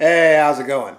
Hey, how's it going?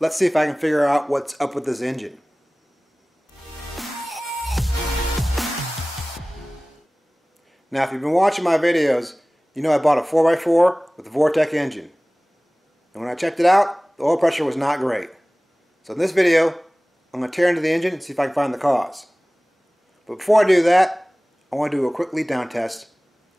Let's see if I can figure out what's up with this engine. Now, if you've been watching my videos, you know I bought a 4x4 with a Vortec engine. And when I checked it out, the oil pressure was not great. So in this video, I'm going to tear into the engine and see if I can find the cause. But before I do that, I want to do a quick leak down test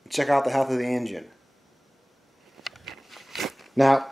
and check out the health of the engine. Now,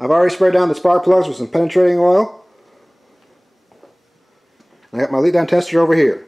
I've already sprayed down the spark plugs with some penetrating oil. I got my leak down tester over here.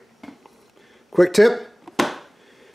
Quick tip,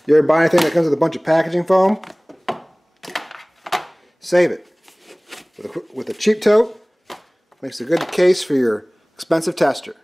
you ever buy anything that comes with a bunch of packaging foam? Save it. With a, with a cheap tote, makes a good case for your expensive tester.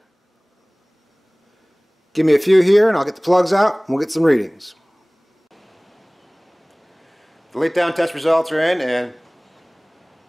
Give me a few here and I'll get the plugs out and we'll get some readings. The leak down test results are in and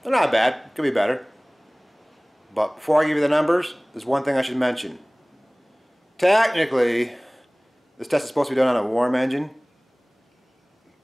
they're not bad. Could be better. But before I give you the numbers, there's one thing I should mention. Technically, this test is supposed to be done on a warm engine,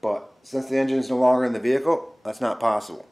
but since the engine is no longer in the vehicle, that's not possible.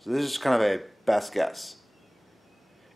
So this is kind of a best guess.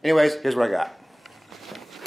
Anyways, here's what I got.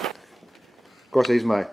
Of course, I use my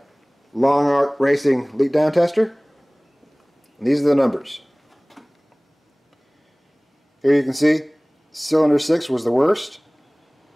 Longacre Racing leak down tester. And these are the numbers. Here you can see cylinder 6 was the worst.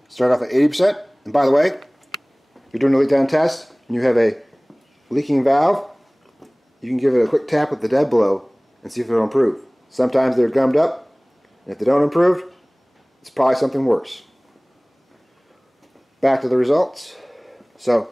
Start off at 80%. And by the way, if you're doing a leak down test and you have a leaking valve, you can give it a quick tap with the dead blow and see if it'll improve. Sometimes they're gummed up, and if they don't improve, it's probably something worse. Back to the results. So,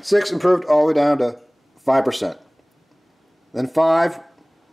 6 improved all the way down to 5%. Then 5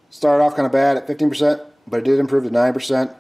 started off kind of bad at 15%, but it did improve to 9%.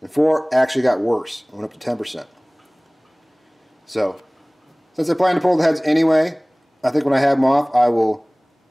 And 4 actually got worse, it went up to 10%. So, since I plan to pull the heads anyway, I think when I have them off, I will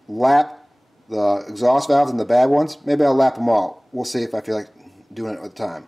lap the exhaust valves and the bad ones. Maybe I'll lap them all. We'll see if I feel like doing it at the time.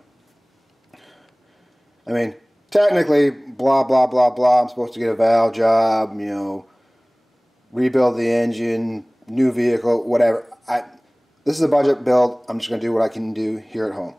I mean, technically, blah, blah, blah, blah. I'm supposed to get a valve job, you know, rebuild the engine, new vehicle, whatever. I, this is a budget build. I'm just going to do what I can do here at home.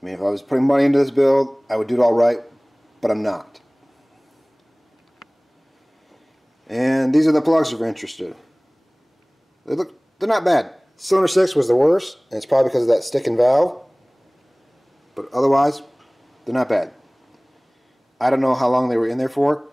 I mean, if I was putting money into this build, I would do it all right, but I'm not. And these are the plugs if you're interested. They look, they're not bad. Cylinder 6 was the worst, and it's probably because of that sticking valve. But otherwise, they're not bad. I don't know how long they were in there for,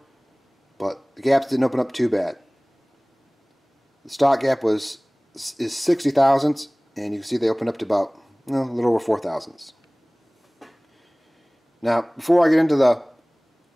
but the gaps didn't open up too bad. The stock gap was is 60 thousandths, and you can see they opened up to about a little over 4 thousandths. Now, before I get into the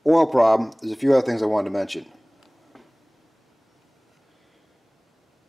oil problem, there's a few other things I wanted to mention.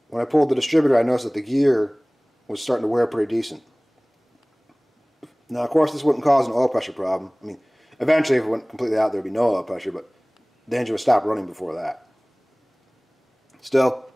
When I pulled the distributor, I noticed that the gear was starting to wear pretty decent. Now, of course, this wouldn't cause an oil pressure problem. I mean, eventually, if it went completely out, there would be no oil pressure, but the engine would stop running before that. Still,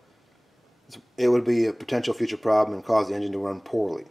it would be a potential future problem and cause the engine to run poorly.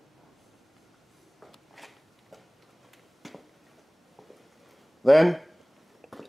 Then,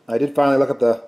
I did finally look up the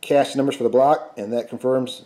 cache numbers for the block, and that confirms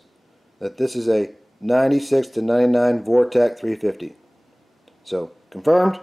that this is a 96 to 99 Vortec 350. So, confirmed.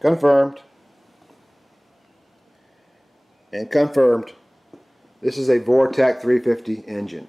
Confirmed. And confirmed. This is a Vortec 350 engine.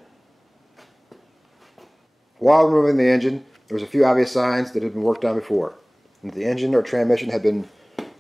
While removing the engine, there was a few obvious signs that had been worked on before. The engine or transmission had been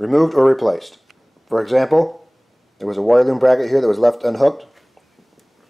removed or replaced. For example, there was a wire loom bracket here that was left unhooked.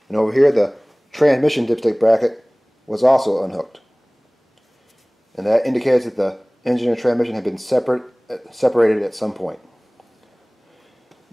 And over here, the transmission dipstick bracket was also unhooked. And that indicates that the engine and transmission had been separate, uh, separated at some point.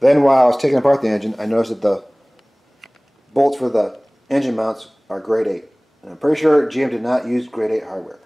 Then while I was taking apart the engine, I noticed that the bolts for the engine mounts are grade 8. And I'm pretty sure GM did not use grade 8 hardware.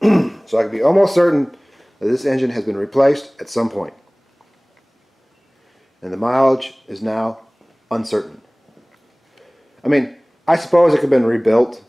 so I can be almost certain that this engine has been replaced at some point. And the mileage is now uncertain. I mean, I suppose it could have been rebuilt,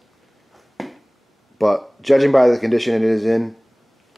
but judging by the condition it is in,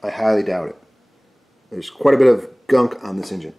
I highly doubt it. There's quite a bit of gunk on this engine.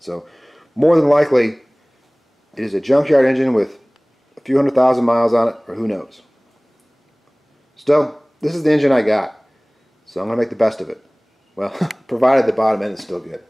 So, more than likely, it is a junkyard engine with a few hundred thousand miles on it, or who knows. Still, this is the engine I got, so I'm going to make the best of it. Well, provided the bottom end is still good.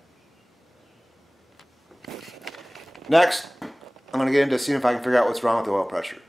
Next, I'm going to get into seeing if I can figure out what's wrong with the oil pressure.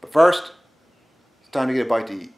But first, it's time to get a bite to eat.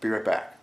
Be right back.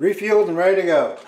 Refueled and ready to go.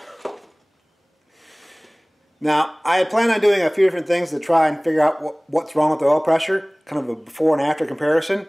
Now, I had planned on doing a few different things to try and figure out what, what's wrong with the oil pressure, kind of a before and after comparison.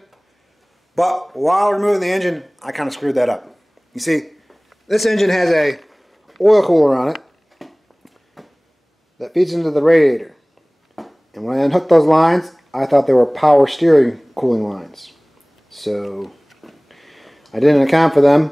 But while removing the engine, I kind of screwed that up. You see, this engine has a oil cooler on it that feeds into the radiator. And when I unhooked those lines, I thought they were power steering cooling lines. So I didn't account for them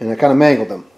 and I kind of mangled them.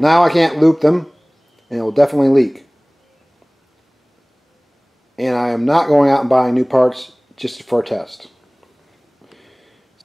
Now I can't loop them and it will definitely leak. And I am not going out and buying new parts just for a test.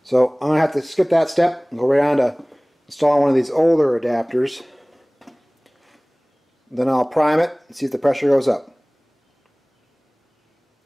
So I'm going to have to skip that step and go right on to install one of these older adapters. Then I'll prime it and see if the pressure goes up.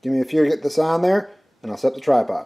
Give me a few to get this on there and I'll set the tripod.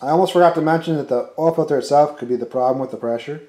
I almost forgot to mention that the oil filter itself could be the problem with the pressure.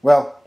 Well,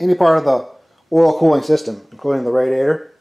any part of the oil cooling system, including the radiator.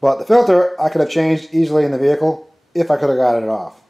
But the filter I could have changed easily in the vehicle if I could have got it off.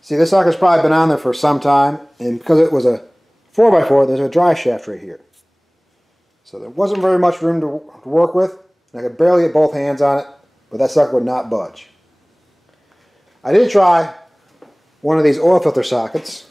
See, this sucker's probably been on there for some time, and because it was a 4x4, there's a drive shaft right here. So there wasn't very much room to, to work with, and I could barely get both hands on it, but that sucker would not budge. I did try one of these oil filter sockets,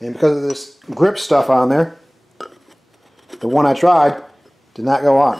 and because of this grip stuff on there, the one I tried did not go on.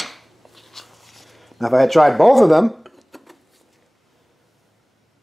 Now if I had tried both of them,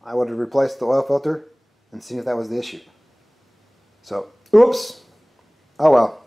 I would have replaced the oil filter and seen if that was the issue. So, oops. Oh well.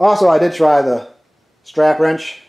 Also, I did try the strap wrench,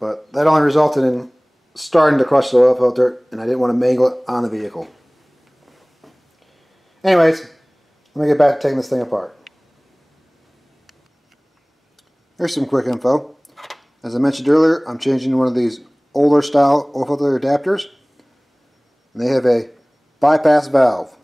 but that only resulted in starting to crush the oil filter, and I didn't want to mangle it on the vehicle. Anyways, let me get back to taking this thing apart. Here's some quick info. As I mentioned earlier, I'm changing one of these older style oil filter adapters. And they have a bypass valve.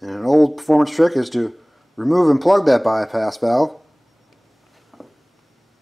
And an old performance trick is to remove and plug that bypass valve.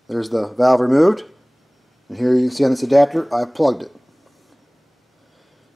There's the valve removed. And here you can see on this adapter, I've plugged it.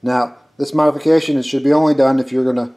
Now, this modification should be only done if you're going to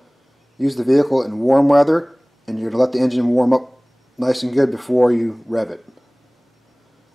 use the vehicle in warm weather and you're going to let the engine warm up nice and good before you rev it.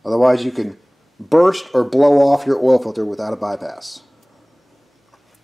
Otherwise you can burst or blow off your oil filter without a bypass.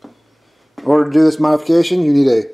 In order to do this modification you need a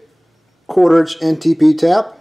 quarter inch NTP tap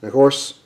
and of course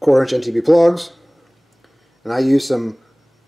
quarter inch NTP plugs and I use some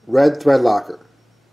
red thread locker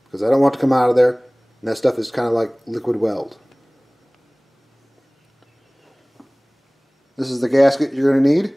because I don't want to come out of there and that stuff is kind of like liquid weld. This is the gasket you're going to need.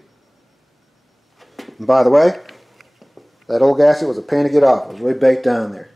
And by the way, that old gasket was a pain to get off. It was really baked down there.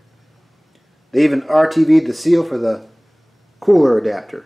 They even RTV'd the seal for the cooler adapter.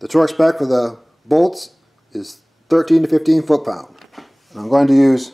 The torque spec for the bolts is 13 to 15 foot-pound. I'm going to use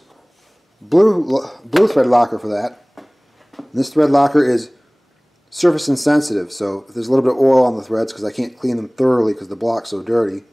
blue, blue thread locker for that. This thread locker is surface insensitive, so if there's a little bit of oil on the threads because I can't clean them thoroughly because the block's so dirty,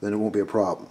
then it won't be a problem.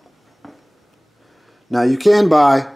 Now you can buy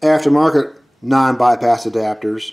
aftermarket non-bypass adapters.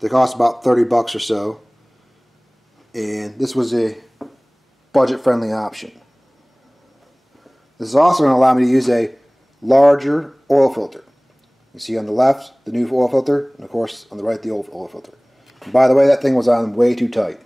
They cost about 30 bucks or so. And this was a budget-friendly option. This is also going to allow me to use a larger oil filter. You see on the left the new oil filter, and of course on the right the old oil filter. And by the way, that thing was on way too tight.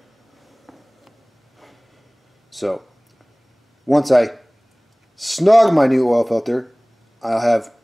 So, once I snug my new oil filter, I'll have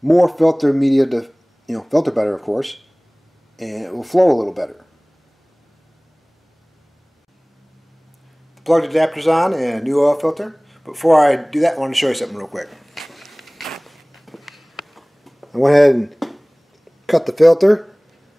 more filter media to, you know, filter better of course, and it will flow a little better. The plugged adapter's on and new oil filter. Before I do that, I want to show you something real quick. I went ahead and cut the filter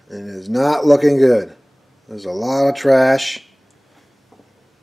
and it is not looking good. There's a lot of trash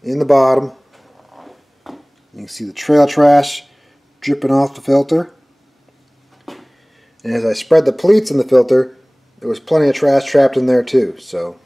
in the bottom You can see the trail trash dripping off the filter. And as I spread the pleats in the filter, there was plenty of trash trapped in there too. So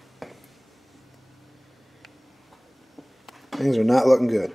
things are not looking good.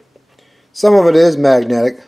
Some of it is magnetic,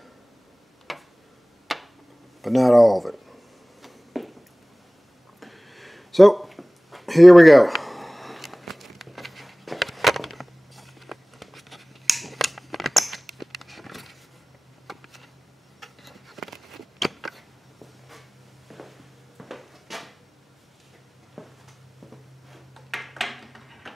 but not all of it. So here we go.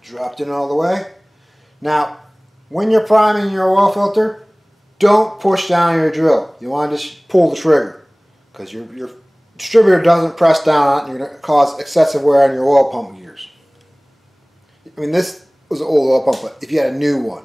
dropped in all the way. Now, when you're priming your oil filter, don't push down your drill. You want to just pull the trigger because your, your distributor doesn't press down on it and you're going to cause excessive wear on your oil pump gears. I mean, this was an old oil pump, but if you had a new one,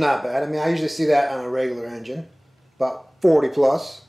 not bad. I mean, I usually see that on a regular engine, about 40 plus.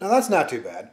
Now that's not too bad.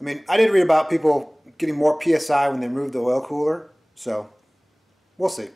I mean, I did read about people getting more PSI when they remove the oil cooler, so we'll see.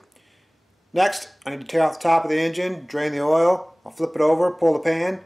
Next, I need to tear out the top of the engine, drain the oil, I'll flip it over, pull the pan,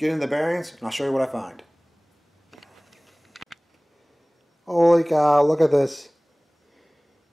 get in the bearings, and I'll show you what I find. Holy cow, look at this.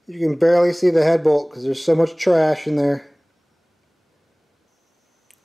You can barely see the head bolt because there's so much trash in there.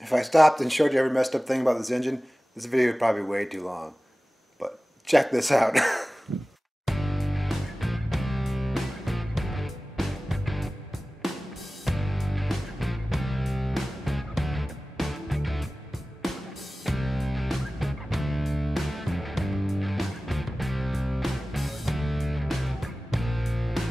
If I stopped and showed you every messed up thing about this engine, this video would probably be way too long. But check this out.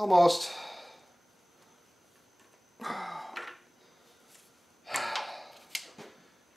Almost.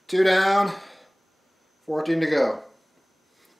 Two down, 14 to go.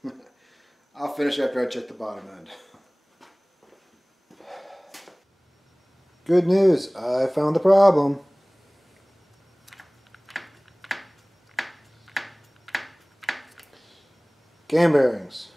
I'll finish after I check the bottom end. Good news, I found the problem. Cam bearings.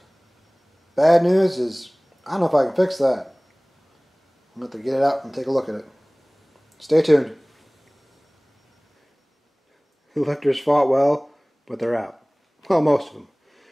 Bad news is, I don't know if I can fix that. I'm going to get it out and take a look at it. Stay tuned. Electors fought well, but they're out. Well, most of them.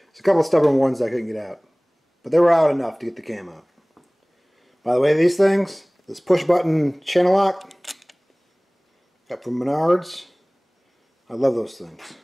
There's a couple of stubborn ones I couldn't get out. But they were out enough to get the cam out. By the way, these things, this push button channel lock, got from Menards. I love those things.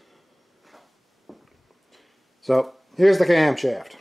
So, here's the camshaft.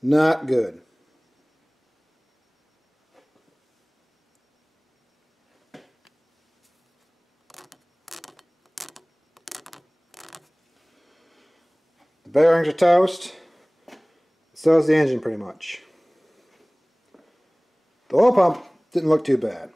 Not good. Bearings are toast. So is the engine pretty much. The oil pump didn't look too bad.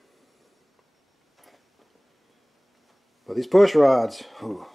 But these push rods, whew.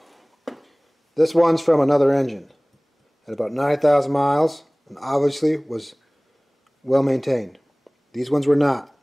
this one's from another engine at about 9,000 miles and obviously was well maintained. These ones were not.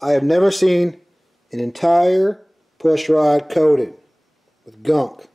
I have never seen an entire push rod coated with gunk.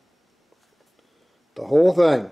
The whole thing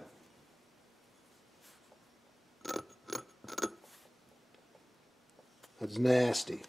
That's nasty.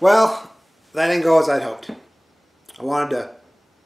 Well, that didn't go as I'd hoped. I wanted to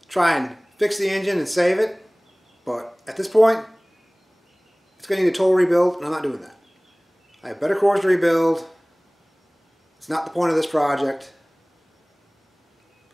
try and fix the engine and save it, but at this point, it's going to need a total rebuild, and I'm not doing that. I have better cores to rebuild. It's not the point of this project.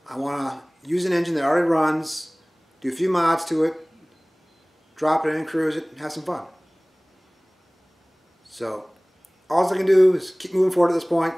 I want to use an engine that already runs, do a few mods to it, drop it in, cruise it, and have some fun. So, all I can do is keep moving forward at this point.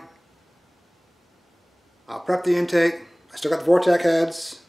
I'll prep the intake. I still got the Vortec heads.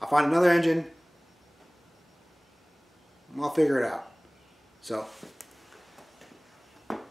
I'll find another engine. I'll figure it out. So,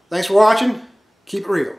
thanks for watching. Keep it real.